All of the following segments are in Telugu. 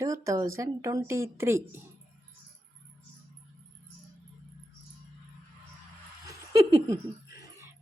Two thousand twenty three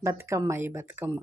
Bathukamma ఈ బతుకమ్మ.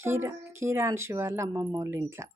కీరా కిరాన్షి వాళ్ళ అమ్మమ్మ వాళ్ళ ఇంట్లో.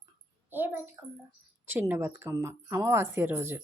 చిన్న బతుకమ్మ అమావాస్య రోజు.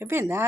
అయిపోయిందా?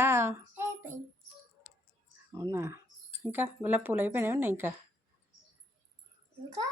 అవునా? ఇంకా గులాబీ పూలు అయిపోయినాయి ఉన్నాయి ఇంకా? ఇంకా?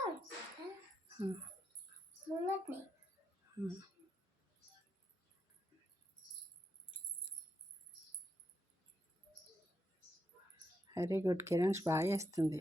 వెరీ గుడ్ కిరణ్ బాగా చేస్తుంది.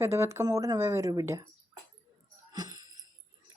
పెద్ద బతుకమ్మ కూడా నువ్వే వేరు బిడ్డ.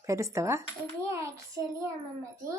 పెరుస్తావా? ఇది యాక్చువల్లీ అమ్మమ్మది